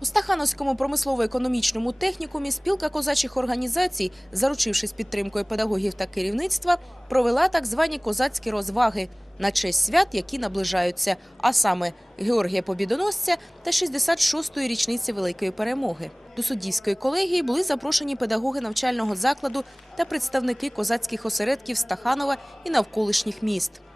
У Стахановському промислово-економічному технікумі спілка козачих організацій, заручившись підтримкою педагогів та керівництва, провела так звані козацькі розваги на честь свят, які наближаються, а саме Георгія Побідоносця та 66-ї річниці Великої перемоги. До суддівської колегії були запрошені педагоги навчального закладу та представники козацьких осередків Стаханова і навколишніх міст.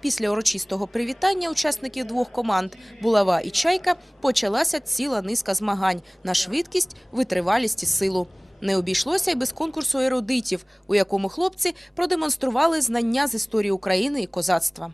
Після урочистого привітання учасників двох команд Булава і Чайка почалася ціла низка змагань на швидкість, витривалість і силу. Не обійшлося й без конкурсу ерудитів, у якому хлопці продемонстрували знання з історії України і козацтва.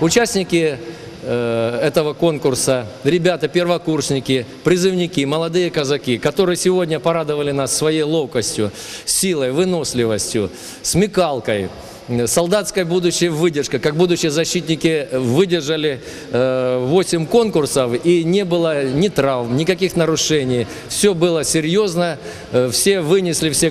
Участники э, этого конкурса, ребята, первокурсники, призывники, молодые казаки, которые сегодня порадовали нас своей ловкостью, силой, выносливостью, смекалкой, э, солдатской будущей выдержкой. Как будущие защитники выдержали э, 8 конкурсов и не было ни травм, никаких нарушений. Все было серьезно, э, все вынесли все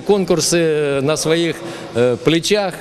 конкурсы э, на своих э, плечах,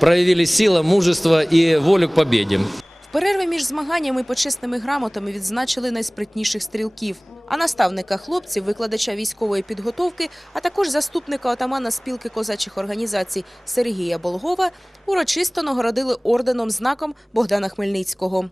проявили сила, мужество и волю к победе. В перерві між змаганнями і почесними грамотами відзначили найспритніших стрілків. А наставника хлопців, викладача військової підготовки, а також заступника отамана спілки козачих організацій Сергія Болгова урочисто нагородили орденом знаком Богдана Хмельницького.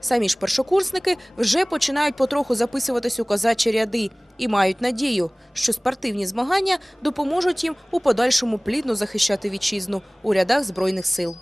Самі ж першокурсники вже починають потроху записуватись у козачі ряди і мають надію, що спортивні змагання допоможуть їм у подальшому плідно захищати вітчизну у рядах збройних сил.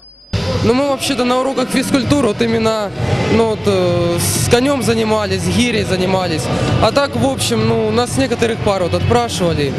Ну, мы вообще-то на уроках физкультуры вот именно ну, вот, э, с конем занимались, гирей занимались. А так, в общем, ну, нас с некоторых пар вот отпрашивали.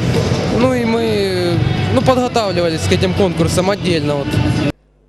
Ну и мы э, ну, подготавливались к этим конкурсам отдельно. Вот.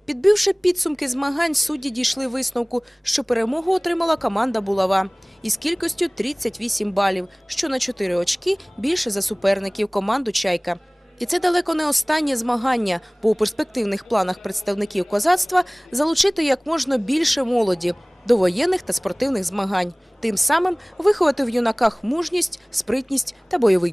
Підбивши підсумки змагань, судді дійшли висновку, що перемогу отримала команда Булава із кількістю 38 балів, що на 4 очки більше за суперників команду Чайка. І це далеко не останнє змагання, бо у перспективних планах представників козацтва залучити як можна більше молоді до воєнних та спортивних змагань, тим самим виховати в юнаках мужність, спритність та бойовий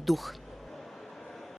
дух.